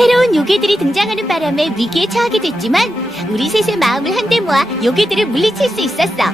새로운 요괴들이 등장하는 바람에 위기에 처하게 됐지만 우리 셋의 마음을 한데 모아 요괴들을 물리칠 수 있었어.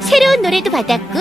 새로운 노래도 받았고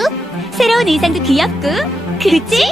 새로운 의상도 귀엽고 그치?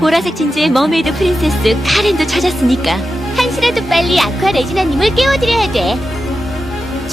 보라색 진주의 머메이드 프린세스 카렌도 찾았으니까 한시라도 빨리 아쿠아 레지나님을 깨워드려야 돼.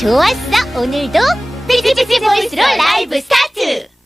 좋았어. 오늘도 피지피지 보이스로 라이브 스타트!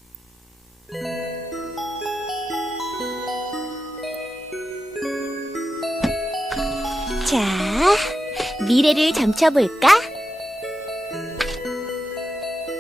자, 미래를 점쳐볼까?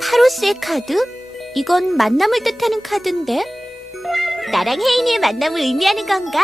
파로스의 카드? 이건 만남을 뜻하는 카드인데? 나랑 혜인이의 만남을 의미하는 건가?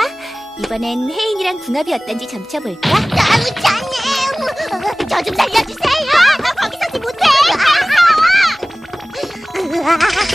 이번엔 혜인이랑 궁합이 어떤지 점쳐볼까? 너무 좋네! 저좀 살려주세요! 나 거기 서 지 못해!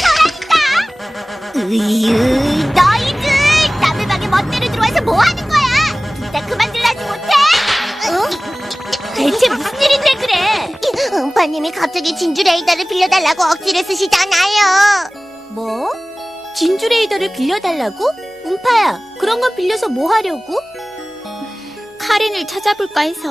사라진다! 으유, 너희들! 남의 방에 멋대로 들어와서 뭐 하는 거야? 둘다 그만둘라지 못해? 어? 대체 무슨 일인데 그래? 음파님이 갑자기 진주 레이더를 빌려달라고 억지를 쓰시잖아요. 뭐? 진주 레이더를 빌려달라고? 음파야, 그런 건 빌려서 뭐 하려고? 카렌을 찾아볼까 해서.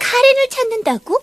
카렌을 찾는다고?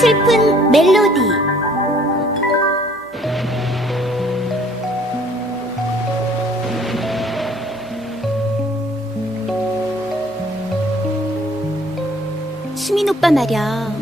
슬픈 멜로디. 오빠 말이야.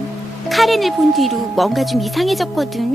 카렌을 본 뒤로 뭔가 좀 이상해졌거든.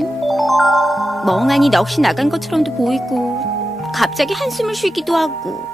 멍하니 넋이 나간 것처럼도 보이고 갑자기 한숨을 쉬기도 하고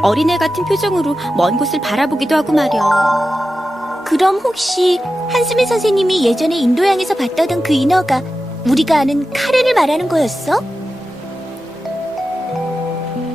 어린애 같은 표정으로 먼 곳을 바라보기도 하고 말이야. 그럼 혹시 한수민 선생님이 예전에 인도양에서 봤다던 그 인어가 우리가 아는 카렌을 말하는 거였어?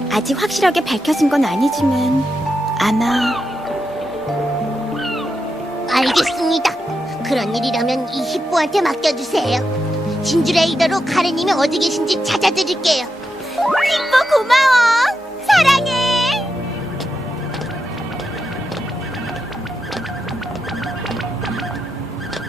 아직 확실하게 밝혀진 건 아니지만 아마 알겠습니다. 그런 일이라면 이 히뽀한테 맡겨주세요. 진주 레이더로 카레님이 어디 계신지 찾아드릴게요. 뭐 고마워. 사랑해.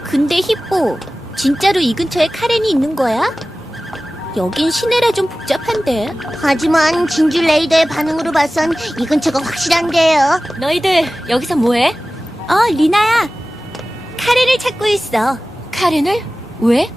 근데 히뽀, 진짜로 이 근처에 카렌이 있는 거야? 여긴 시내라 좀 복잡한데. 하지만 진주 레이더의 반응으로 봐선 이 근처가 확실한데요. 너희들 여기서 뭐해? 어, 리나야. 카렌을 찾고 있어. 카렌을? 왜?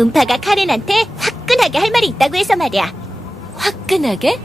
음파가 카렌한테 화끈하게 할 말이 있다고 해서 말이야. 화끈하게?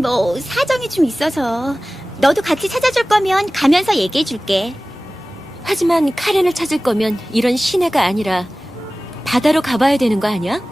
뭐 사정이 좀 있어서 너도 같이 찾아줄 거면 가면서 얘기해 줄게. 하지만 카렌을 찾을 거면 이런 시내가 아니라 바다로 가봐야 되는 거 아니야?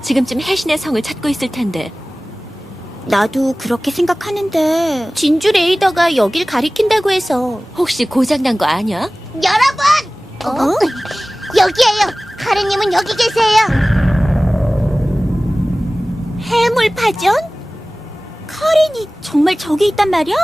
지금쯤 해신의 성을 찾고 있을 텐데. 나도 그렇게 생각하는데 진주 레이더가 여길 가리킨다고 해서 혹시 고장난 거 아니야? 여러분! 어? 여기에요. 카레님은 여기 계세요. 해물 파전? 카렌이 정말 저기 있단 말이야?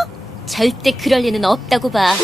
절대 그럴 리는 없다고 봐.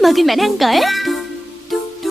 먹을 만한걸?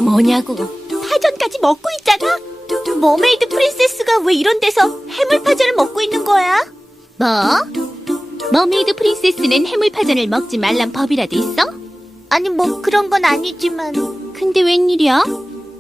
뭐냐고. 파전까지 먹고 있잖아? 머메이드 프린세스가 왜 이런 데서 해물 파전을 먹고 있는 거야? 뭐? 머메이드 프린세스는 해물 파전을 먹지 말란 법이라도 있어? 아니 뭐 그런 건 아니지만 근데 웬일이야?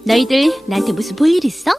너희들 나한테 무슨 볼 일 있어?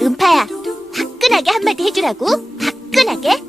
음파야 화끈하게 한마디 해주라고 화끈하게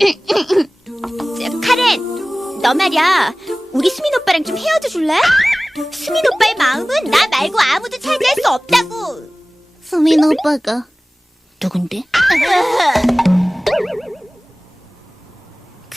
저, 카렌 너 말이야 우리 수민 오빠랑 좀 헤어져 줄래? 수민 오빠의 마음은 나 말고 아무도 차지할 수 없다고 수민 오빠가 누군데?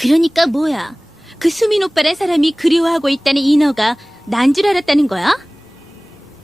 그러니까 뭐야? 그 수민 오빠란 사람이 그리워하고 있다는 인어가 난 줄 알았다는 거야?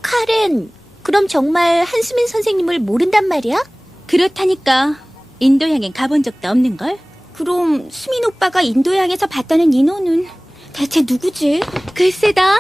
카렌, 그럼 정말 한수민 선생님을 모른단 말이야? 그렇다니까. 인도양엔 가본 적도 없는 걸? 그럼 수민 오빠가 인도양에서 봤다는 인어는 대체 누구지? 글쎄다.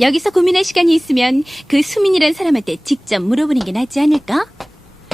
여기서 고민할 시간이 있으면 그 수민이란 사람한테 직접 물어보는 게 낫지 않을까?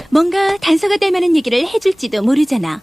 뭔가 단서가 될 만한 얘기를 해줄지도 모르잖아.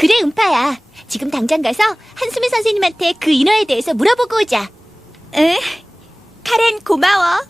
그래, 음파야. 지금 당장 가서 한수민 선생님한테 그 인어에 대해서 물어보고 오자. 에, 카렌 고마워.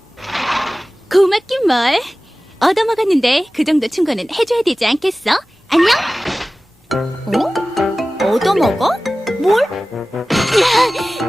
고맙긴 뭘. 얻어먹었는데 그 정도 충고는 해줘야 되지 않겠어? 안녕? 어? 얻어먹어? 뭘?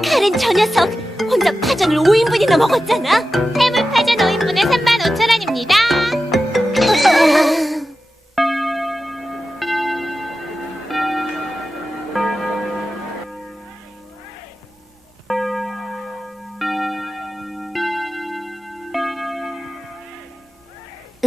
카렌 저 녀석 혼자 파전을 5인분이나 먹었잖아. 해물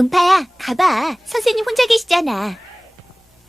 은파야, 가봐. 선생님 혼자 계시잖아.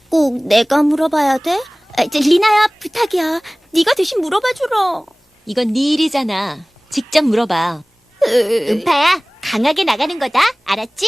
꼭 내가 물어봐야 돼? 아, 저, 리나야, 부탁이야. 네가 대신 물어봐 주라. 이건 네 일이잖아. 직접 물어봐. 은파야, 강하게 나가는 거다. 알았지?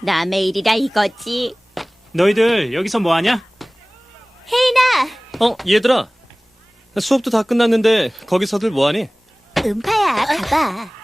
남의 일이라 이거지. 너희들 여기서 뭐 하냐? 어, 얘들아. 수업도 다 끝났는데 거기서들 뭐 하니? 은파야, 가봐.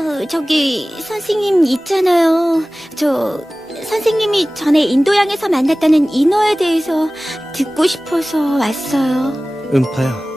어, 저기, 선생님 있잖아요. 저, 선생님이 전에 인도양에서 만났다는 인어에 대해서 듣고 싶어서 왔어요. 은파야.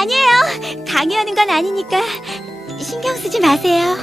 아니에요. 강요하는 건 아니니까 신경 쓰지 마세요.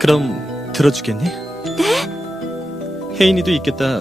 그럼 들어주겠니? 네? 혜인이도 있겠다.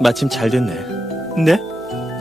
마침 잘 됐네. 네?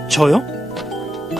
저요?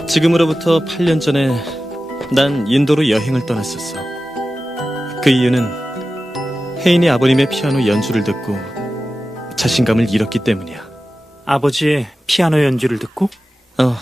지금으로부터 8년 전에 난 인도로 여행을 떠났었어. 그 이유는 혜인이 아버님의 피아노 연주를 듣고 자신감을 잃었기 때문이야. 아버지의 피아노 연주를 듣고? 어.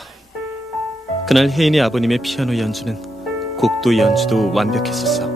그날 혜인이 아버님의 피아노 연주는 곡도 연주도 완벽했었어.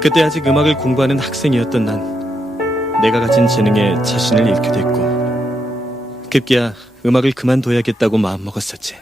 그때 아직 음악을 공부하는 학생이었던 난 내가 가진 재능에 자신을 잃게 됐고 급기야 음악을 그만둬야겠다고 마음먹었었지.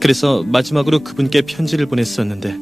그래서 마지막으로 그분께 편지를 보냈었는데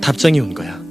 답장이 온 거야.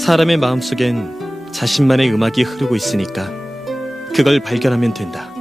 사람의 마음속엔 자신만의 음악이 흐르고 있으니까 그걸 발견하면 된다.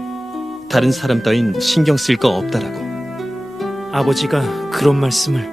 다른 사람 따윈 신경 쓸 거 없다라고. 아버지가 그런 말씀을.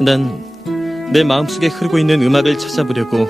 난 내 마음속에 흐르고 있는 음악을 찾아보려고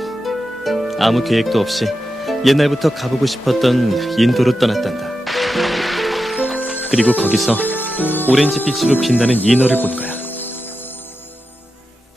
아무 계획도 없이 옛날부터 가보고 싶었던 인도로 떠났단다. 그리고 거기서 오렌지빛으로 빛나는 인어를 본 거야.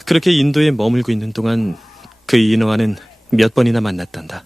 그렇게 인도에 머물고 있는 동안 그 인어와는 몇 번이나 만났단다.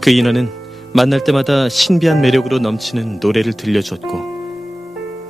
그 인어는 만날 때마다 신비한 매력으로 넘치는 노래를 들려줬고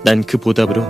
난 그 보답으로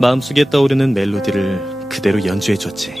마음속에 떠오르는 멜로디를 그대로 연주해줬지.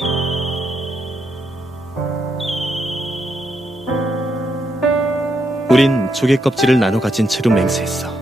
우린 조개 껍질을 나눠 가진 채로 맹세했어.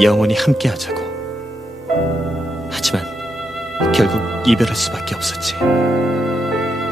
영원히 함께 하자고. 하지만 결국 이별할 수밖에 없었지.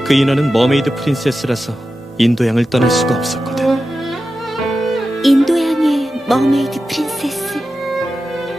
그 인어는 머메이드 프린세스라서 인도양을 떠날 수가 없었거든. 인도양의 머메이드 프린세스.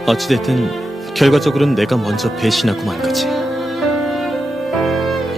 어찌됐든 결과적으로는 내가 먼저 배신하고 만 거지.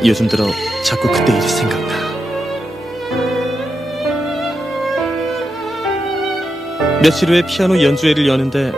요즘 들어 자꾸 그때 일이 생각나. 며칠 후에 피아노 연주회를 여는데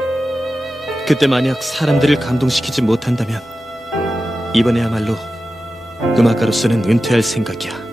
그때 만약 사람들을 감동시키지 못한다면 이번에야말로 음악가로서는 은퇴할 생각이야.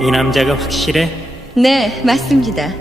이 남자가 확실해? 네, 맞습니다.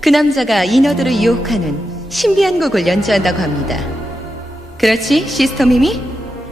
그 남자가 인어들을 유혹하는 신비한 곡을 연주한다고 합니다. 그렇지, 시스터 미미?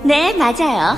네, 맞아요.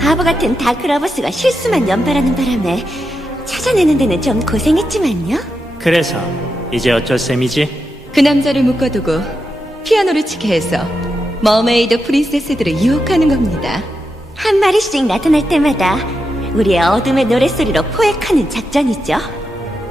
바보 같은 다크러버스가 실수만 연발하는 바람에 찾아내는 데는 좀 고생했지만요. 그래서 이제 어쩔 셈이지? 그 남자를 묶어두고 피아노를 치게 해서 머메이드 프린세스들을 유혹하는 겁니다. 한 마리씩 나타날 때마다 우리의 어둠의 노랫소리로 포획하는 작전이죠.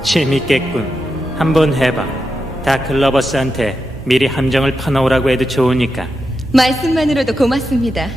재밌겠군. 한번 해봐. 다클러버스한테 미리 함정을 파놓으라고 해도 좋으니까. 말씀만으로도 고맙습니다.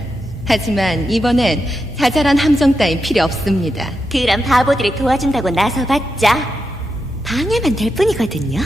하지만 이번엔 자잘한 함정 따윈 필요 없습니다. 그런 바보들이 도와준다고 나서봤자 방해만 될 뿐이거든요.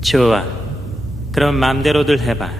좋아. 그럼 맘대로들 해봐.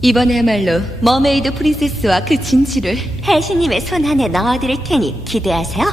이번에야말로 머메이드 프린세스와 그 진실을 혜신님의 손 안에 넣어드릴 테니 기대하세요.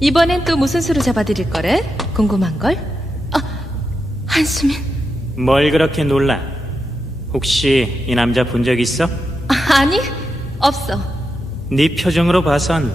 이번엔 또 무슨 수로 잡아드릴 거래? 궁금한 걸? 아, 한수민. 뭘 그렇게 놀라? 혹시 이 남자 본 적 있어? 아, 아니, 없어. 네 표정으로 봐선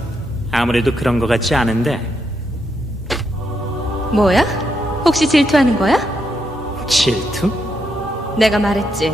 아무래도 그런 것 같지 않은데. 뭐야? 혹시 질투하는 거야? 질투? 내가 말했지.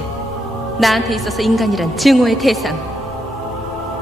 나한테 있어서 인간이란 증오의 대상.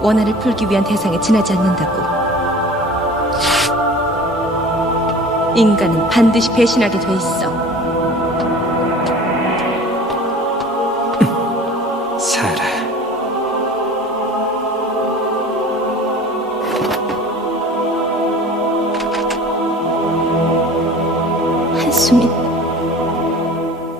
원한을 풀기 위한 대상에 지나지 않는다고. 인간은 반드시 배신하게 돼 있어.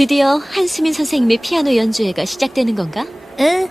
드디어 한수민 선생님의 피아노 연주회가 시작되는 건가? 응.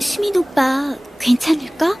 수민 오빠 괜찮을까?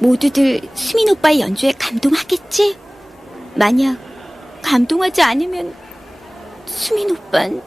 모두들 수민 오빠의 연주에 감동하겠지? 만약 감동하지 않으면 수민 오빤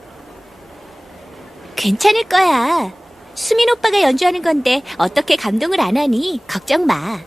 괜찮을 거야. 수민 오빠가 연주하는 건데 어떻게 감동을 안 하니? 걱정 마.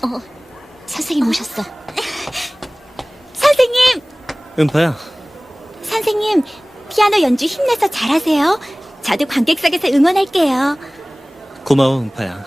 어, 선생님 오셨어. 선생님, 은파야, 선생님, 피아노 연주 힘내서 잘하세요. 저도 관객석에서 응원할게요. 고마워, 은파야.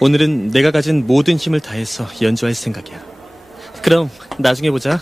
오늘은 내가 가진 모든 힘을 다해서 연주할 생각이야. 그럼 나중에 보자.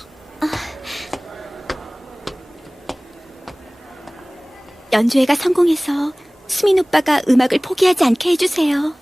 연주회가 성공해서 수민 오빠가 음악을 포기하지 않게 해주세요.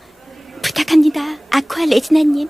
부탁합니다. 아쿠아 레지나님.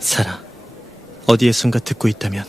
사라, 어디에선가 듣고 있다면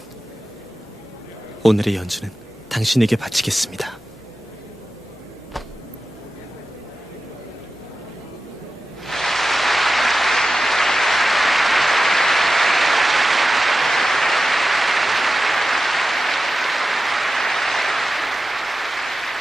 오늘의 연주는 당신에게 바치겠습니다.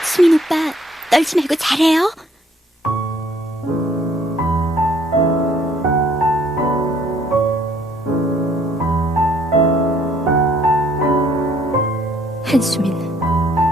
수민 오빠, 떨지 말고 잘해요. 한수민,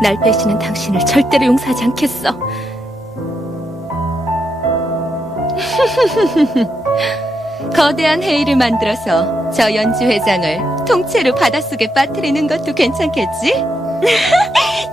날 배신한 당신을 절대로 용서하지 않겠어. 거대한 회의를 만들어서 저 연주 회장을 통째로 바닷속에 빠뜨리는 것도 괜찮겠지?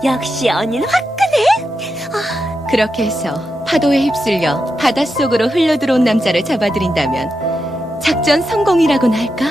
역시 언니는 화끈해. 그렇게 해서 파도에 휩쓸려 바닷속으로 흘러들어온 남자를 잡아들인다면 작전 성공이라고나 할까?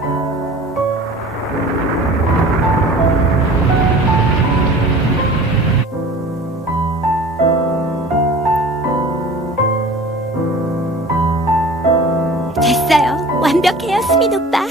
완벽해요, 수민 오빠.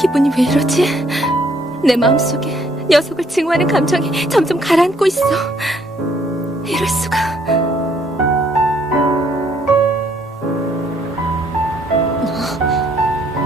기분이 왜 이러지? 내 마음속에 녀석을 증오하는 감정이 점점 가라앉고 있어. 이럴 수가.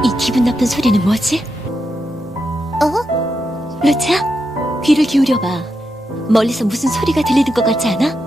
이 기분 나쁜 소리는 뭐지? 어? 루치야, 귀를 기울여봐. 멀리서 무슨 소리가 들리는 것 같지 않아?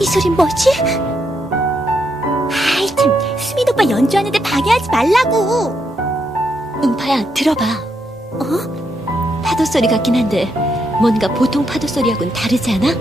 이 소린 뭐지? 아이 참, 수민 오빠 연주하는데 방해하지 말라고. 음파야, 들어봐. 어? 파도 소리 같긴 한데 뭔가 보통 파도 소리하고는 다르지 않아?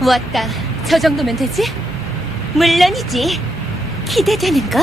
왔다. 저 정도면 되지? 물론이지. 기대되는 걸?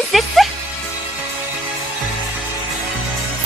프린세스?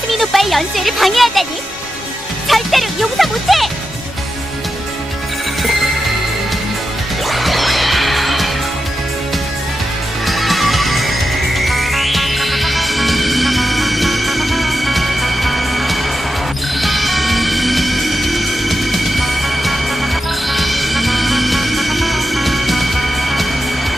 수민 오빠의 연주회를 방해하다니 절대로 용서 못해!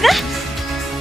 프린세스가?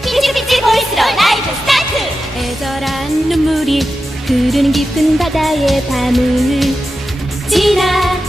피치피치 보이스로 라이브 스타트! 애절한 눈물이 흐르는 깊은 바다의 밤을 지나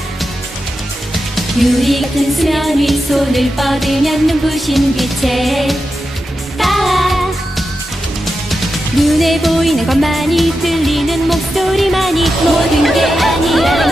유리 같은 수면 위 손을 뻗으면 눈부신 빛에 닿아 눈에 보이는 것만이 들리는 목소리만이 모든 게 아니라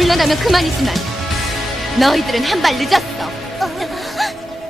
물러나면 그만이지만 너희들은 한 발 늦었어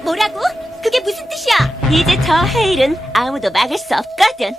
뭐라고? 그게 무슨 뜻이야? 이제 저 헤일은 아무도 막을 수 없거든.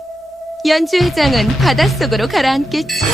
연주 회장은 바닷속으로 가라앉겠지.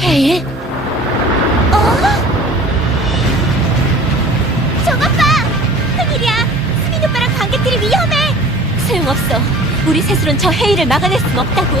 헤일? 어? 저것 봐! 큰일이야! 수민 오빠랑 관객들이 위험해! 소용없어. 우리 셋으론 저 헤일을 막아낼 순 없다고.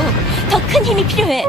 더 큰 힘이 필요해.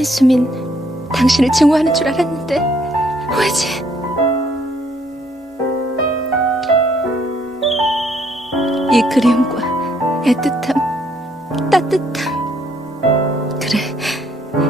한수민, 당신을 증오하는 줄 알았는데 왜지? 이 그리움과 애틋함, 따뜻함. 그래,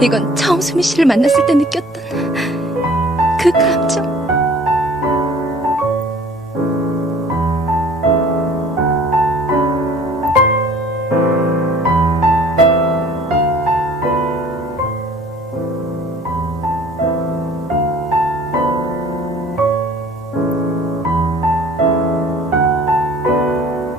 이건 처음 수민 씨를 만났을 때 느꼈던 그 감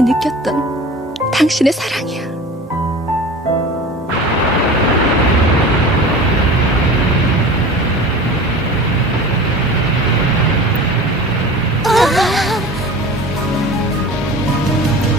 그때 느꼈던 당신의 사랑이야.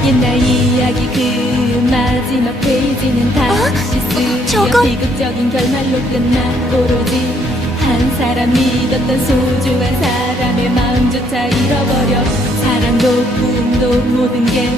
옛날 이야기 그 마지막 페이지는 다시 쓰여 저건? 비극적인 결말로 끝나 오로지 한 사람 믿었던 소중한 사람의 마음조차 잃어버려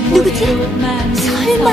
누구지? 설마?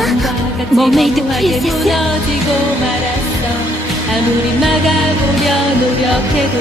머메이드 프린세스? 무너지고 말았어 아무리 막아보려 노력해도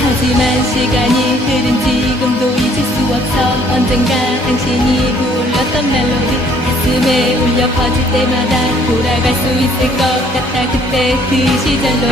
하지만 시간이 흐른 지금도 잊을 수 없어 언젠가 당신이 불렀던 멜로디 가슴에 울려 퍼질 때마다 돌아갈 수 있을 것 같아 그때 그 시절로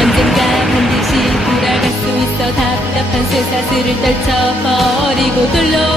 언젠가 반드시 돌아갈 수 있어 답답한 쇠사슬을 떨쳐버리고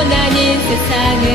나뉜 세상을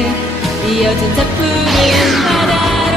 이어진 저 푸른 바다로.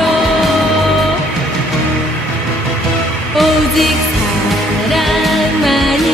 오직 사랑만이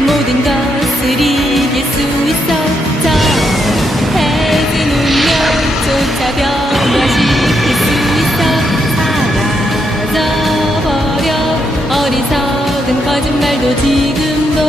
모든 것을 이길 수 있어 거짓말도 지금도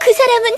그 사람은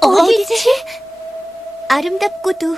어디지? 아름답고도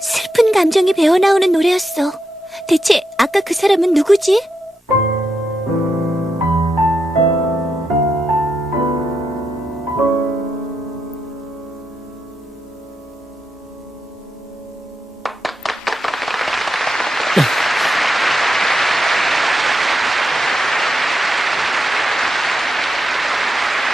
슬픈 감정이 배어나오는 노래였어. 대체 아까 그 사람은 누구지?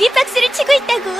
둘이 박수를 치고 있다고.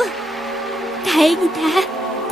다행이다.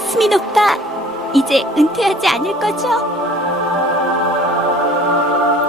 수민 오빠, 이제 은퇴하지 않을 거죠?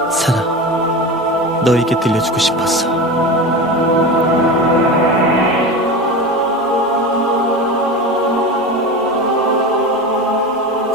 사나, 너에게 들려주고 싶었어.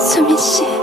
수민 씨.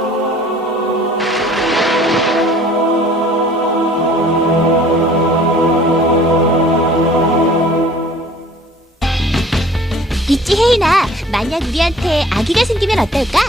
우리한테 아기가 생기면 어떨까?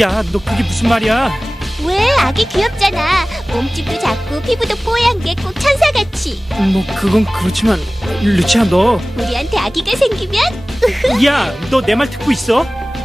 야, 너 그게 무슨 말이야? 왜 아기 귀엽잖아 몸집도 작고 피부도 뽀얀 게 꼭 천사같이 뭐 그건 그렇지만 루치야 너, 우리한테 아기가 생기면 야, 너 내 말 듣고 있어?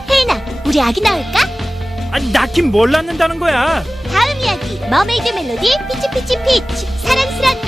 혜인아 우리 아기 낳을까? 아, 낳긴 뭘 낳는다는 거야? 다음 이야기 머메이드 멜로디 피치피치 피치 사랑스러운